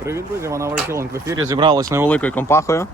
Привіт, друзі, вона Варкілинг в ефірі зібралась невеликою компахою.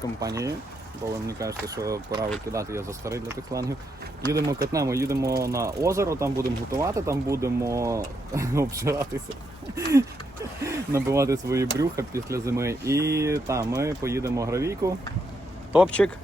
Компанії. Бо ви мені кажете, що пора викидати, я за старий для тих флангів. Їдемо катнемо, їдемо на озеро, там будемо готувати, там будемо обжиратися, набивати свої брюха після зими. І там ми поїдемо гравійку. Топчик.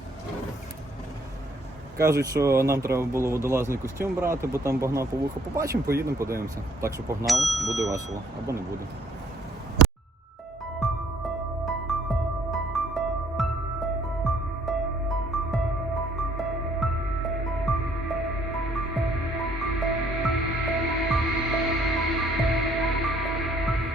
Кажуть, що нам треба було водолазний костюм брати, бо там багна по вуху. Побачимо, поїдемо, подивимося. Так що погнали, буде весело або не буде.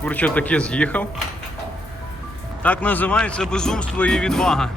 Курча таки з'їхав. Так називається безумство і відвага.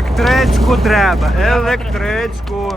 Електричку треба, електричку.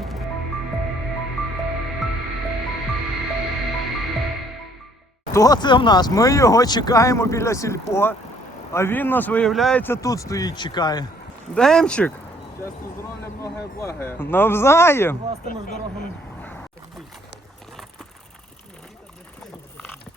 Хто це в нас? Ми його чекаємо біля сільпо, а він нас, виявляється, тут стоїть, чекає. Демчик, Щастя, здоров'я, многое благое. навзаєм. Власними ж дорогами.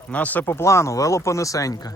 У нас все по плану, велопонесенька.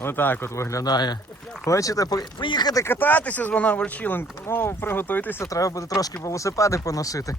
Отак от виглядає. Хочете поїхати кататися з вона Ворчіленко? Ну, приготуйтеся, треба буде трошки велосипеди поносити.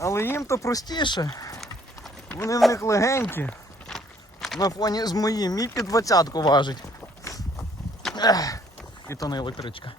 Але їм то простіше. Вони в них легенькі. На фоні з моїм. Мій під двадцятку важить. Ех. І то не електричка.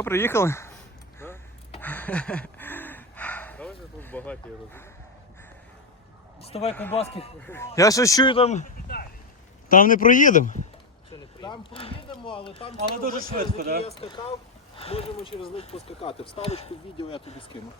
Все, приїхали? Вставай ковбаски. Я щось чую там. Там не проїдемо. Там проїдемо, але там Але дуже швидко, які да? Я скакав, можемо через них поскакати. Вставочку в відео я тобі скину.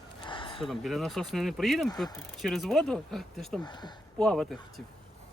Що там, біля насосної не проїдемо П- через воду? Ти ж там плавати хотів.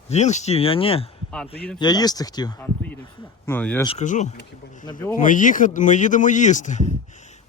Він хотів, я ні. А, ну то їдемо Я сюди. їсти хотів. А, ну то їдемо сюди. Ну, я ж кажу. На Ми, білогор. ми їдемо їсти.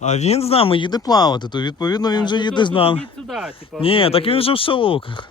А він з нами їде плавати, то відповідно він вже то- їде з нами. Сюди, типа, Ні, ви- так він вже в Солоках.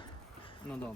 Ну добре.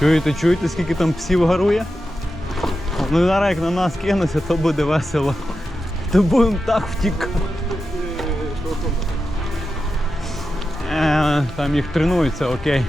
Чуєте, чуєте, скільки там псів гарує? Ну зараз як на нас кинуться, то буде весело. То будемо так втікати. Е, Там їх тренуються, окей.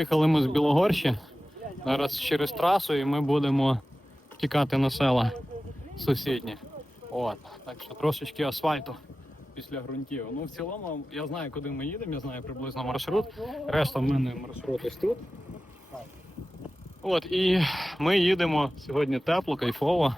Виїхали ми з Білогорщі. Зараз через трасу і ми будемо тікати на села сусідні. От. Так що трошечки асфальту після ґрунтів. Ну, в цілому я знаю, куди ми їдемо, я знаю приблизно маршрут. Решта в мене маршрут ось тут. От, і ми їдемо сьогодні тепло, кайфово.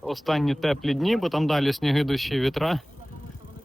Останні теплі дні, бо там далі сніги, дощі, вітра.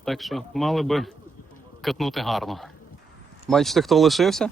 Так що мали би катнути гарно. Бачите, хто лишився?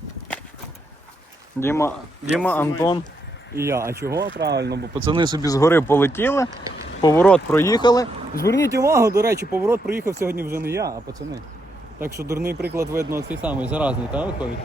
Діма, Діма, Антон і я. А чого? Правильно, бо пацани собі з гори полетіли, поворот проїхали. Зверніть увагу, до речі, поворот проїхав сьогодні вже не я, а пацани. Так що дурний приклад видно цей самий заразний, та виходить.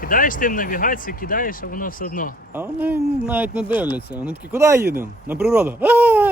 Кидаєш ти в навігацію, кидаєш, а воно все одно. А вони навіть не дивляться. Вони такі, куди їдемо? На природу.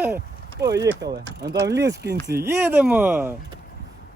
«Е, Поїхали. А там ліс в кінці. Їдемо.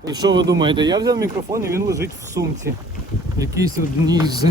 І що ви думаєте? Я взяв мікрофон і він лежить в сумці. Якийсь одній з.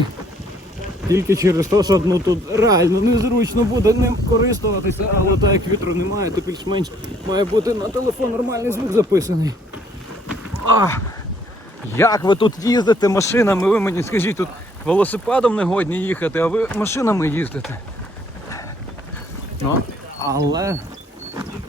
Тільки через те, що ну, тут реально незручно буде ним користуватися, але так як вітру немає, то більш-менш має бути на телефон нормальний звук записаний. А, як ви тут їздите машинами? Ви мені скажіть, тут велосипедом не годні їхати, а ви машинами їздите. Ну, але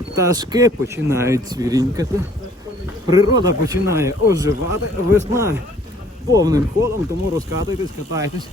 пташки починають цвірінькати. Природа починає оживати, весна повним ходом, тому розкатуйтесь, катайтесь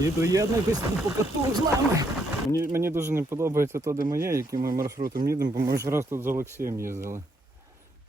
і доєднуйтесь до покату з нами. Мені, мені дуже не подобається то, де моє, яким ми маршрутом їдемо, бо ми ж раз тут з Олексієм їздили.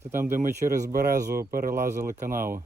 Це там, де ми через березу перелазили канаву.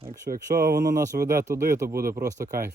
Так що, якщо воно нас веде туди, то буде просто кайф.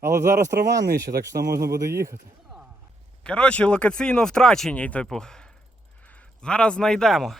Але зараз трава нижче, так що там можна буде їхати. Коротше, локаційно втрачені, типу. Зараз знайдемо.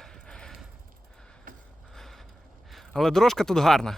Але дорожка тут гарна.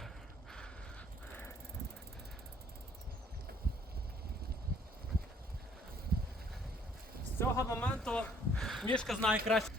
Мішка знає краще.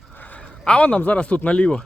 А он нам зараз тут наліво.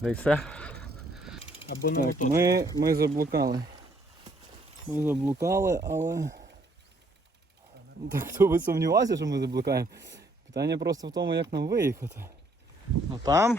Да і все. Або Так, ми, ми заблукали. Ми заблукали, але. Так хто би сумнівався, що ми заблукаємо? Питання просто в тому, як нам виїхати. Ну там.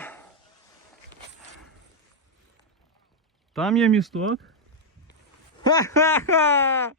Там є місток. Ха-ха-ха!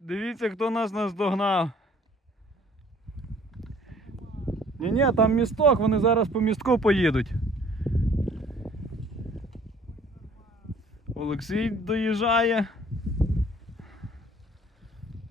Дивіться, хто нас наздогнав. Ні-ні, там місток, вони зараз по містку поїдуть. Олексій доїжджає.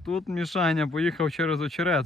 Тут Мішаня поїхав через очерет.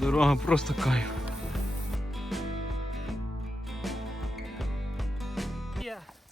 Дорога просто кайф.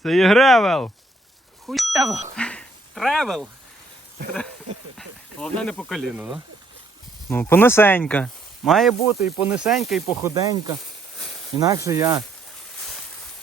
Це є гревел! Хуєво! Тревел! Головне не по коліну, да? Ну, понесенька. Має бути і понесенька, і походенька. Інакше як.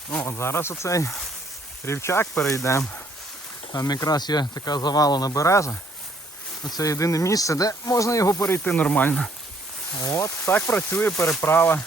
О, зараз оцей рівчак перейдемо. Там якраз є така завалена береза. Це єдине місце, де можна його перейти нормально. От так працює переправа.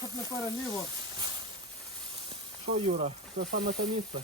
Головне, на переліво. Що, Юра, це саме те місце?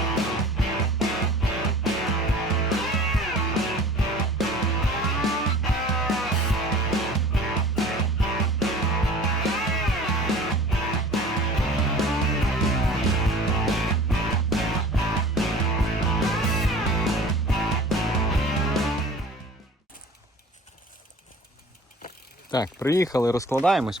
Так, приїхали, розкладаємось.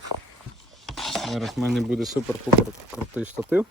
Зараз в мене буде супер-пупер крутий штатив.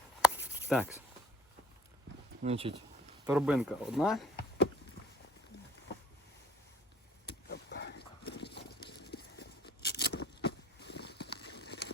Так. Значить, торбинка одна.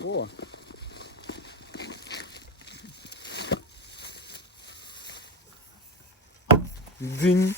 О! Дзинь.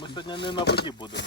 Ми сьогодні не на воді будемо.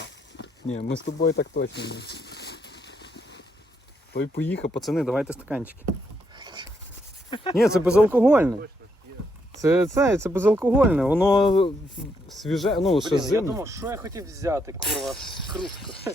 Ні, ми з тобою так точно ні. Той поїхав, пацани, давайте стаканчики. Ні, це безалкогольне. Це, це, це безалкогольне, воно свіже, ну, ще зимне. що я хотів взяти, курва, кружку.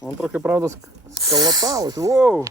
Воно трохи, правда, ск- сколоталось. Воу!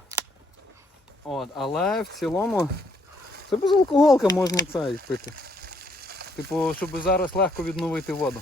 От, але в цілому це безалкоголка можна це і пити. Типу, щоб зараз легко відновити воду.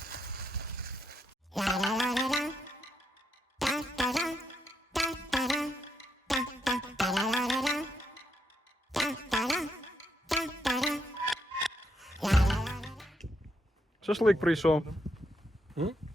Шашлик прийшов.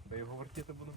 Та його вертіти буду.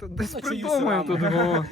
Та Десь Ну, придумаємо чиюсь тут. Бо...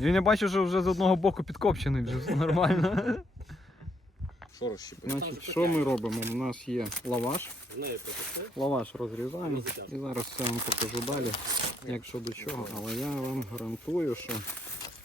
Він я бачу, що вже з одного боку підкопчений, вже все нормально. Що? Значить, що ми робимо? У нас є лаваш. Лаваш розрізаємо і зараз все вам покажу далі, як що до чого. Але я вам гарантую, що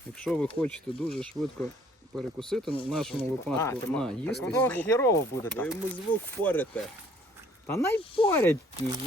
якщо ви хочете дуже швидко перекусити, ну, в нашому випадку на їсти, херово буде Ви йому звук порите. Та най порять,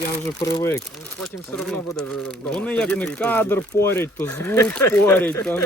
я вже привик. Потім все одно буде вдома. Вони як не кадр порять, то звук порять, там,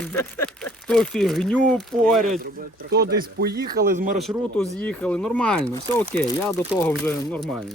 то фігню порять, то десь поїхали з маршруту з'їхали. Нормально, все окей, я до того вже нормально.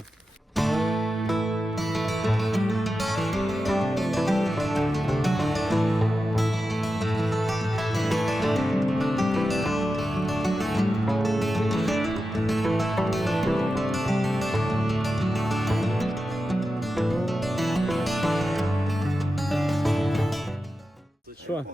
Що?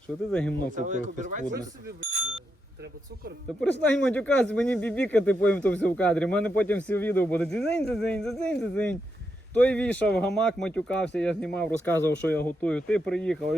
Що ти за гімно купив фастфудне? Треба цукор. Та перестань матюкатися, мені бібікати потім то все в кадрі. У мене потім всі відео буде дзинь, дзинь, дзинь, дзинь. Той вішав гамак, матюкався, я знімав, розказував, що я готую. Ти приїхав.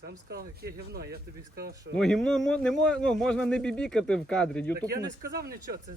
Сам сказав, яке гівно, я тобі сказав, що. Ну гімно мо- не мо- ну, можна не бібікати в кадрі. так я не- не сказав нічого, це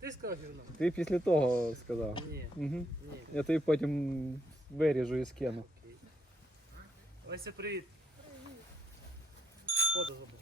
ти сказав гівно. Ти після того сказав. Ні, Угу. ні. Я тобі потім виріжу і скину. Леся, привіт. Воду забув.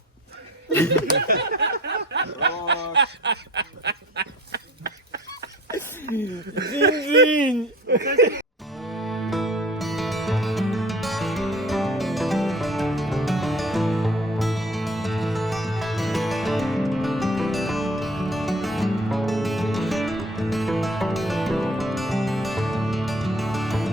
Дзінь-дзінь!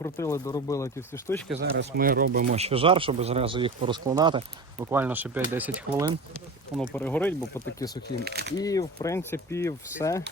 Докрутили, доробили ті всі штучки. Зараз ми робимо ще жар, щоб зразу їх порозкладати. Буквально ще 5-10 хвилин. Воно перегорить, бо потакі сухі. І в принципі все.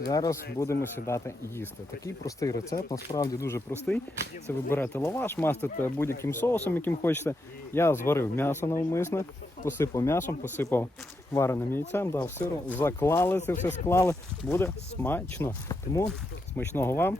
Зараз будемо сідати їсти. Такий простий рецепт, насправді дуже простий. Це ви берете лаваш, мастите будь-яким соусом, яким хочете. Я зварив м'ясо навмисне, посипав м'ясом, посипав вареним яйцем, дав сиру, заклали це все, склали. Буде смачно. Тому смачного вам.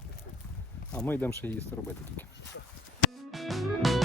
А ми йдемо ще їсти робити тільки.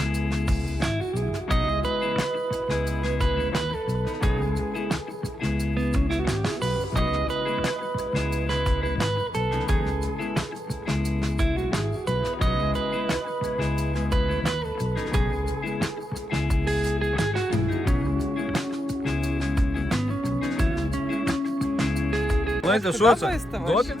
Леся, що це? Допінг?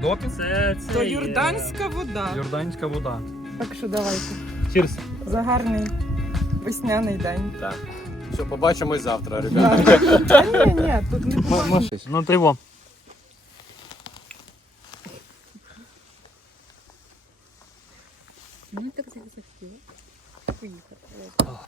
Допінг? Це, це То є- юрданська вода. Йорданська вода. Так що давайте. Чірс. За гарний весняний день. Все, побачимось завтра, ребята. Та ні, ні, тут не буває. Ну, триво. Ну, так. Поїхати.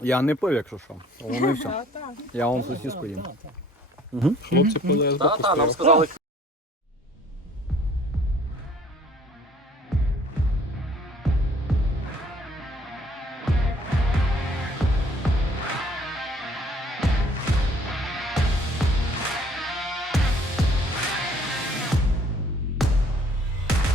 Я не пив, якщо що. Вони все. Я вам сосиску їм. Угу. Хлопці пили, я так, нам сказали.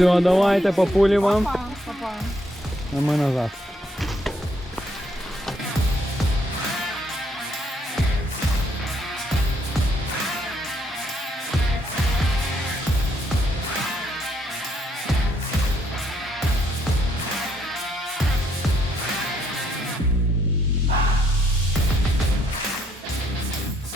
Все, давайте по пулі вам, Па, па-па. а ми назад.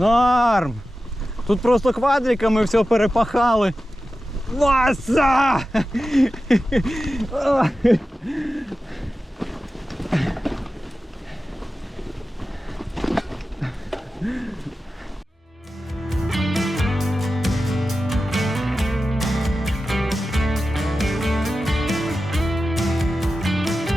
Норм! Тут просто квадриками все перепахали. Васа!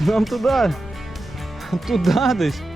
Нам туди. Туди десь.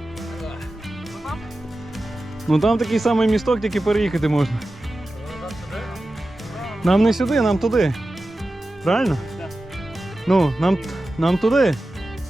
Ну там такий самий місток, тільки переїхати можна. Нам не сюди, нам туди. Правильно? Ну, нам, нам туди.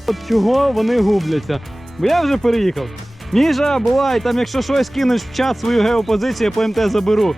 От чого вони губляться? Бо я вже переїхав. Міжа, бувай, там якщо щось кинеш в чат свою геопозицію, я по МТ заберу.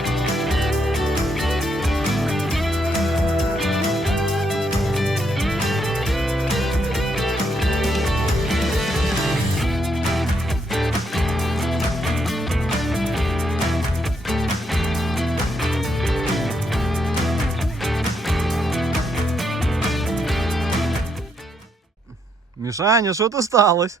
Мішаня, що тут сталося?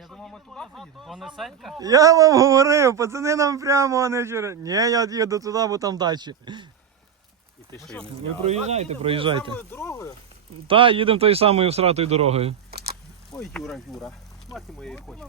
Я думав, ми туди поїдемо. Понесенька? Я вам говорив, пацани нам прямо а не через. Ні, я їду туди, бо там дачі. Ви проїжджайте, проїжджайте. Дорогою? Та, їдемо тою самою всратою дорогою. Ой, Юра, Юра. Мати моєї хоче.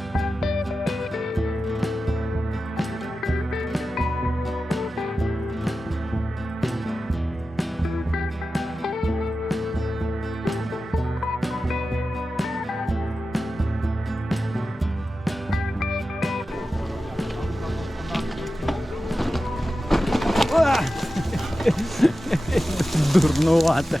Дурнувате.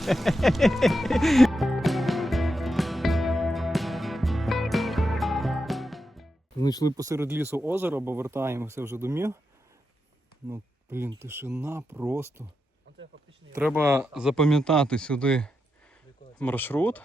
Знайшли посеред лісу озеро, бо вертаємося вже домів. Ну, блін, тишина просто. Треба запам'ятати сюди маршрут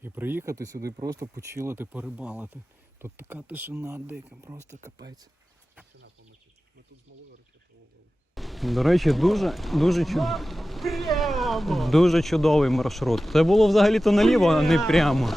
і приїхати сюди просто почилити, порибалити. Тут така тишина дика, просто капець. До речі, дуже, дуже, чу... дуже чудовий маршрут. Це було взагалі-то наліво, а не прямо.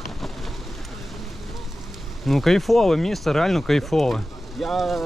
Ну, кайфове місце, реально кайфове. Я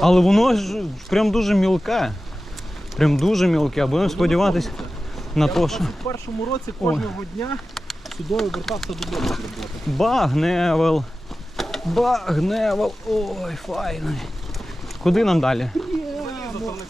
Але воно ж прям дуже мілке. Прям дуже мілке. А будемо сподіватися на те, що. в першому році кожного дня сюди вертався додому з роботи. Багневел. Багневел. Ой, файний. Куди нам далі?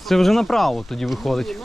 Це вже направо тоді виходить.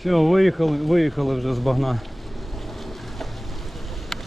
Все, виїхали, виїхали вже з багна.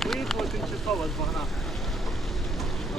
Виїхали тимчасово з багна.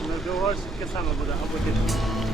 Не здивувався, таке саме буде, або ти.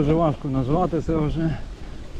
Вже важко назвати, це вже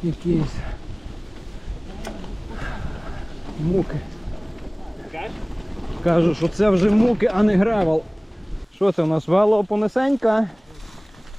якісь муки. Кажу, що це вже муки, а не гревел. Що це у нас? Велопонесенька?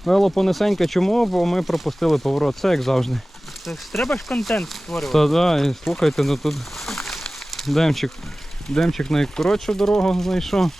Велопонесенька чому? Бо ми пропустили поворот. Це як завжди. Це ж треба ж контент створювати. Та да, і слухайте, ну тут демчик, демчик найкоротшу дорогу знайшов.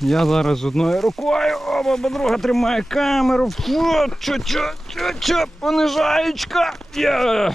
Я зараз одною рукою, оба, друга тримає камеру. О, чо, чо, чо, чо, понижаючка. Я,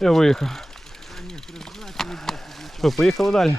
я виїхав. Що, поїхали далі?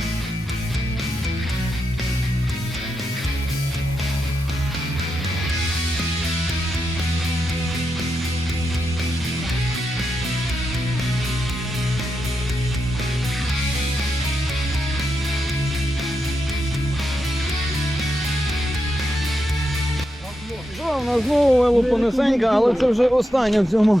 Нас знову велопонесенька, але це вже останнє в цьому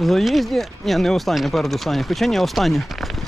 заїзді. Ні, не останнє, передостаннє. Хоча ні, останнє.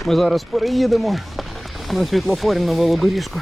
Ми зараз переїдемо на світлофорі на велодоріжку.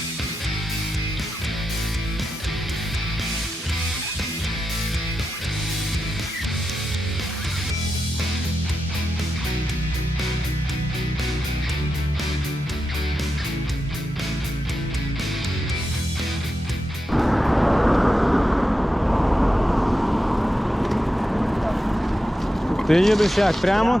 Ти їдеш як? Прямо?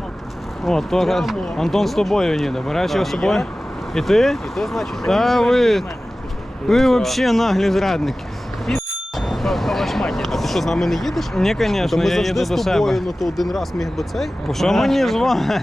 О, то Антон з тобою їде. Береш його з собою? І ти? І то значить. Та ви. Ви взагалі наглі зрадники. А ти що з нами не їдеш? Ні, звісно, ми я завжди їду з до тобою, себе. ну то один раз міг би цей. Що мені з вами?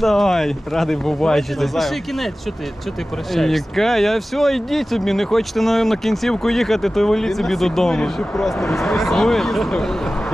Давай, радий побачити. Це ще кінець, що ти, що ти прощаєшся? Яка? Я все, йдіть собі, не хочете на, на кінцівку їхати, то валіть собі додому. Просто Ви,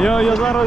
я, я зараз.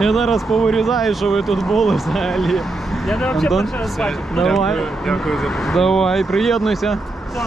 Я зараз повирізаю, що ви тут були взагалі. Я не взагалі Антон? перший раз бачу. Давай. Дякую за Давай, приєднуйся. Все,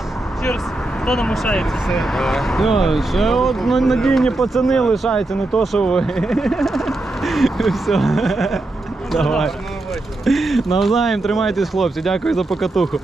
cheers. Хто нам мушається? Все, ще от ну, надійні пацани лишаються, не то, що ви. Все. Давай. Навзаєм тримайтесь, хлопці. Дякую за покатуху.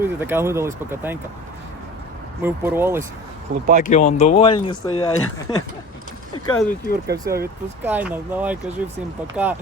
Друзі, така видалась покатенька. Ми впоролись. Хлопаки вон довольні стоять. Кажуть, Юрка, все, відпускай нас, давай, кажи всім пока.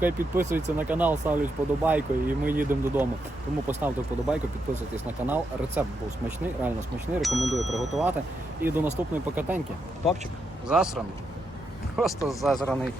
Хай підписуються на канал, ставлять вподобайку і ми їдемо додому. Тому поставте вподобайку, підписуйтесь на канал. Рецепт був смачний, реально смачний. Рекомендую приготувати. І до наступної покатеньки. Топчик. Засраний. Просто засраний.